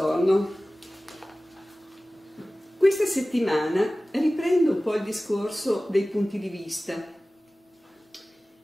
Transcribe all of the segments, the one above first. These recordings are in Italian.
Buongiorno. Questa settimana riprendo un po' il discorso dei punti di vista,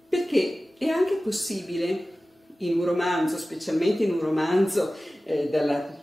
perché è anche possibile in un romanzo, specialmente in un romanzo eh, dalla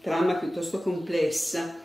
trama piuttosto complessa,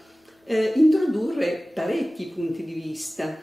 eh, introdurre parecchi punti di vista,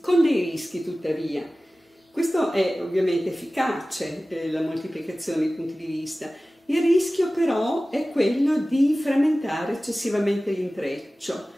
con dei rischi tuttavia. Questo è ovviamente efficace, eh, la moltiplicazione dei punti di vista. Il rischio però è quello di frammentare eccessivamente l'intreccio,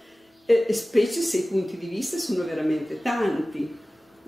eh, specie se i punti di vista sono veramente tanti.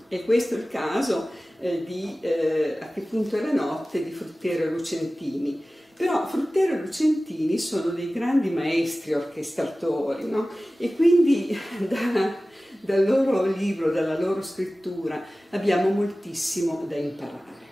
E questo è il caso eh, di eh, A che punto è la notte di Fruttiero e Lucentini. Però Fruttero e Lucentini sono dei grandi maestri orchestratori, no? E quindi da, dal loro libro, dalla loro scrittura, abbiamo moltissimo da imparare.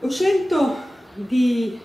Ho scelto di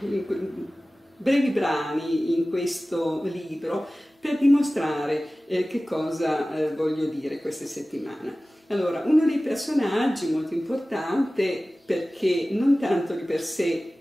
brevi brani in questo libro per dimostrare eh, che cosa eh, voglio dire questa settimana. Allora, uno dei personaggi molto importante perché non tanto di per sé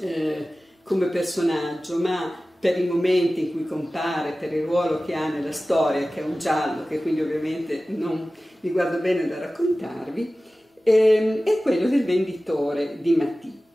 eh, come personaggio, ma per i momenti in cui compare, per il ruolo che ha nella storia, che è un giallo, che quindi ovviamente non mi guardo bene da raccontarvi, ehm, è quello del venditore di matite.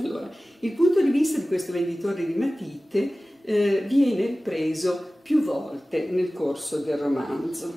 Allora, il punto di vista di questo venditore di matite eh, viene ripreso più volte nel corso del romanzo.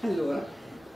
Allora,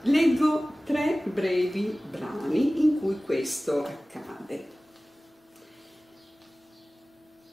leggo tre brevi brani in cui questo accade.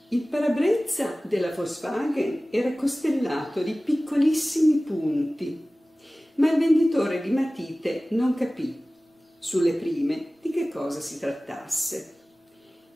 Il parabrezza della Volkswagen era costellato di piccolissimi punti, ma il venditore di matite non capì, sulle prime, di che cosa si trattasse.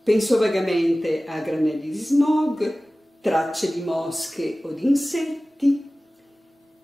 Pensò vagamente a granelli di smog, tracce di mosche o di insetti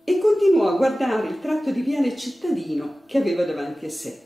e continuò a guardare il tratto di viale cittadino che aveva davanti a sé.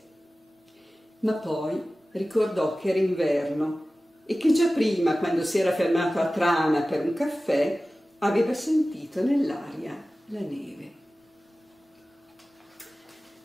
Ma poi ricordò che era inverno e che già prima, quando si era fermato a Trana per un caffè, aveva sentito nell'aria la neve.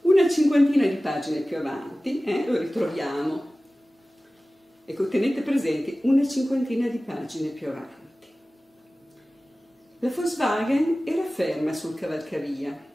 Una cinquantina di pagine più avanti eh, lo ritroviamo. Ecco, tenete presente una cinquantina di pagine più avanti. La Volkswagen era ferma sul cavalcavia.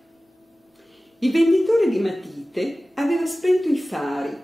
Il venditore di matite aveva spento i fari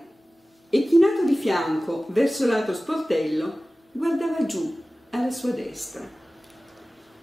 e chinato di fianco verso l'altro sportello guardava giù alla sua destra.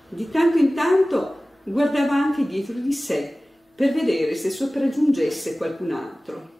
Di tanto in tanto guardava anche dietro di sé per vedere se sopraggiungesse qualcun altro.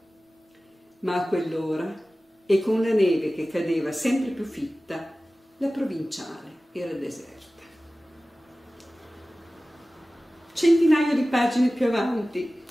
Ma a quell'ora, e con la neve che cadeva sempre più fitta, la provinciale era deserta. Centinaio di pagine più avanti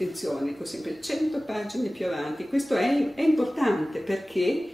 attenzione, dico sempre 100 pagine più avanti, questo è, è importante perché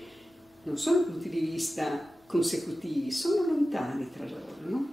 non sono punti di vista consecutivi, sono lontani tra loro. No?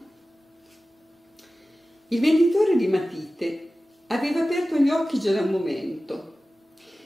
Il venditore di matite aveva aperto gli occhi già da un momento,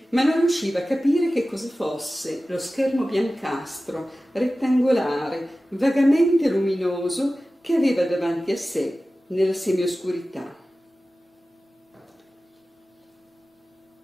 ma non riusciva a capire che cosa fosse lo schermo biancastro, rettangolare, vagamente luminoso che aveva davanti a sé nella semioscurità.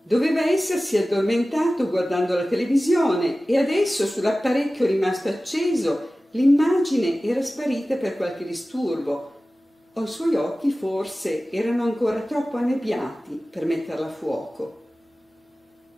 Doveva essersi addormentato guardando la televisione e adesso sull'apparecchio rimasto acceso l'immagine era sparita per qualche disturbo o i suoi occhi forse erano ancora troppo annebbiati per metterla a fuoco.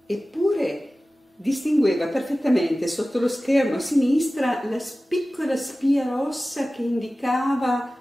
Eppure distingueva perfettamente sotto lo schermo a sinistra la piccola spia rossa che indicava...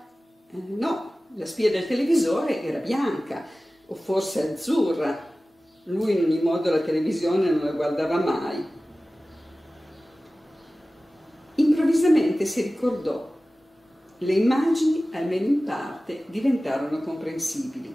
Eh, no, la spia del televisore era bianca o forse azzurra lui in ogni modo la televisione non la guardava mai. Improvvisamente si ricordò. Le immagini, almeno in parte, diventarono comprensibili.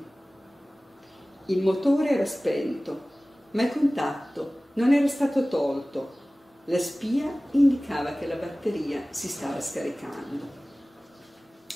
Il motore era spento, ma il contatto non era stato tolto. La spia indicava che la batteria si stava scaricando.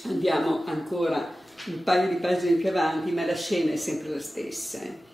Andiamo ancora un paio di pagine più avanti, ma la scena è sempre la stessa. Eh?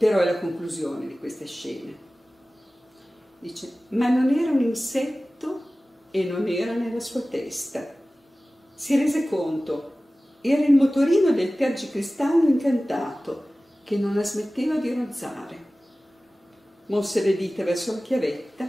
però è la conclusione di queste scene. Dice, ma non era un insetto e non era nella sua testa. Si rese conto, era il motorino del tergicristallo incantato che non la smetteva di rozzare. Mosse le dita verso la chiavetta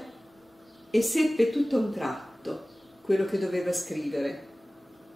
e seppe tutto a un tratto quello che doveva scrivere.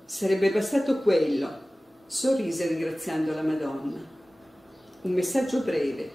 Sarebbe bastato quello. Sorrise ringraziando la Madonna. Un messaggio breve,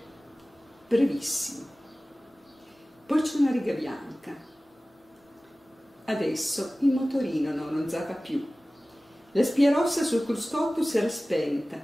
brevissimo. Poi c'è una riga bianca. Adesso il motorino non ronzava più. La spia rossa sul cruscotto si era spenta.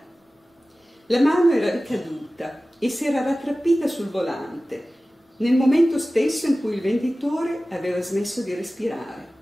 La mano era ricaduta e si era rattrappita sul volante nel momento stesso in cui il venditore aveva smesso di respirare.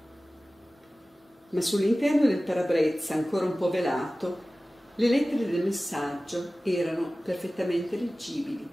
Ma sull'interno del parabrezza, ancora un po' velato, le lettere del messaggio erano perfettamente leggibili.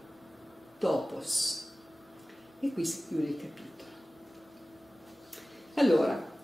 Topos. E qui si chiude il capitolo. Allora,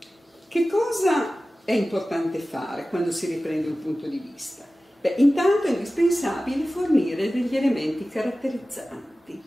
che cosa è importante fare quando si riprende un punto di vista? Beh, intanto è indispensabile fornire degli elementi caratterizzanti.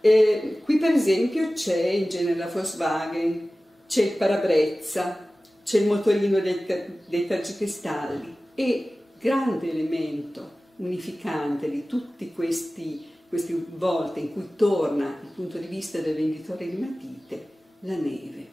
Eh, qui per esempio c'è in genere la Volkswagen, c'è il parabrezza, c'è il motorino dei, dei tergicristalli e grande elemento unificante di tutti questi queste volte in cui torna il punto di vista del venditore di matite, la neve.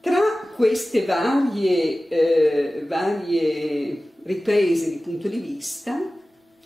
Tra queste varie, eh, varie riprese di punto di vista,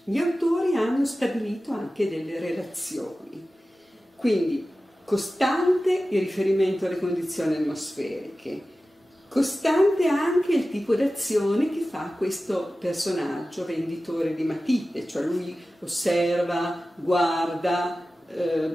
gli autori hanno stabilito anche delle relazioni. Quindi costante il riferimento alle condizioni atmosferiche, Costante anche il tipo d'azione che fa questo personaggio venditore di matite, cioè lui osserva, guarda, eh,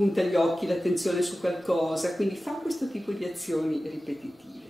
punta gli occhi, l'attenzione su qualcosa, quindi fa questo tipo di azioni ripetitive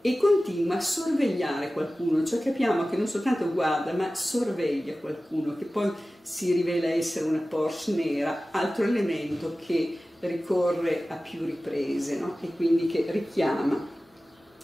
e continua a sorvegliare qualcuno, cioè capiamo che non soltanto guarda ma sorveglia qualcuno che poi si rivela essere una Porsche nera, altro elemento che ricorre a più riprese no? e quindi che richiama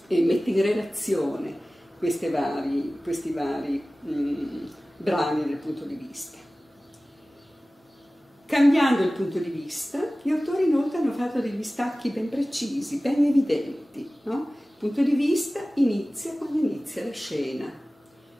e mette in relazione vari, questi vari mh, mm, brani del punto di vista. Cambiando il punto di vista, gli autori inoltre hanno fatto degli stacchi ben precisi, ben evidenti. No? Il punto di vista inizia quando inizia la scena,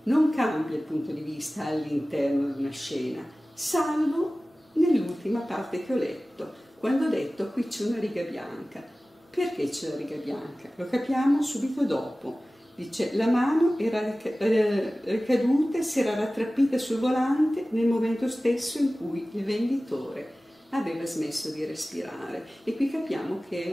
non cambia il punto di vista all'interno di una scena, salvo nell'ultima parte che ho letto, quando ho detto qui c'è una riga bianca. Perché c'è la riga bianca? Lo capiamo subito dopo. Dice la mano era eh, ricaduta e si era rattrappita sul volante nel momento stesso in cui il venditore aveva smesso di respirare. E qui capiamo che è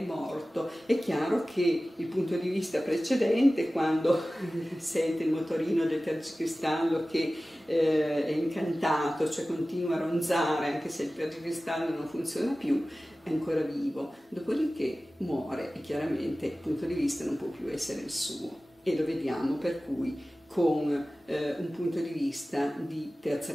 morto. È chiaro che il punto di vista precedente, quando sente il motorino del tergicristallo che eh, è incantato, cioè continua a ronzare anche se il tergicristallo non funziona più, è ancora vivo, dopodiché muore e chiaramente il punto di vista non può più essere il suo e lo vediamo per cui con eh, un punto di vista di terza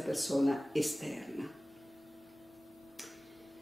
persona esterna.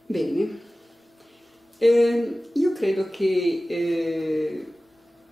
Bene, eh, io credo che eh,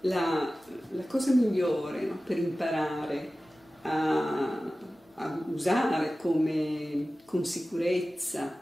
la, la, cosa migliore no, per imparare a, a usare come, con sicurezza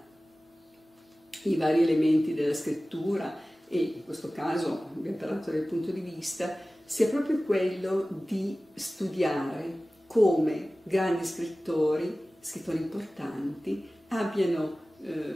i vari elementi della scrittura e in questo caso abbiamo parlato del punto di vista, sia proprio quello di studiare come grandi scrittori, scrittori importanti, abbiano eh,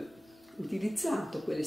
utilizzato quelle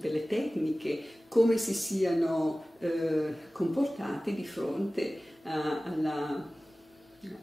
delle tecniche, come si siano eh, comportati di fronte a, alla,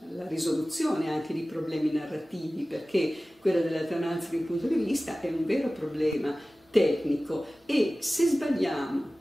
alla, risoluzione anche di problemi narrativi, perché quella dell'alternanza di punto di vista è un vero problema tecnico. E se sbagliamo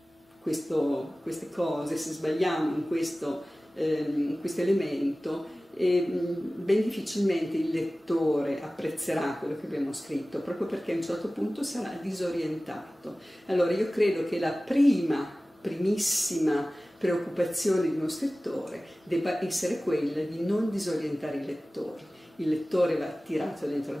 questo, queste cose, se sbagliamo in questo, eh, questo elemento, e ben difficilmente il lettore apprezzerà quello che abbiamo scritto, proprio perché a un certo punto sarà disorientato. Allora io credo che la prima, primissima preoccupazione di uno scrittore debba essere quella di non disorientare il lettore. Il lettore va tirato dentro la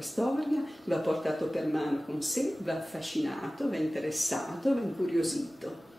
storia, va portato per mano con sé, va affascinato, va interessato, va incuriosito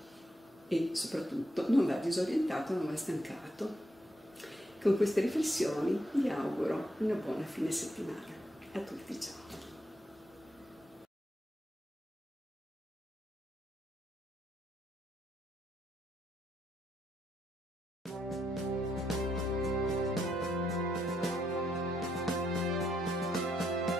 e soprattutto non va disorientato, non va stancato. Con queste riflessioni vi auguro una buona fine settimana. A tutti, ciao!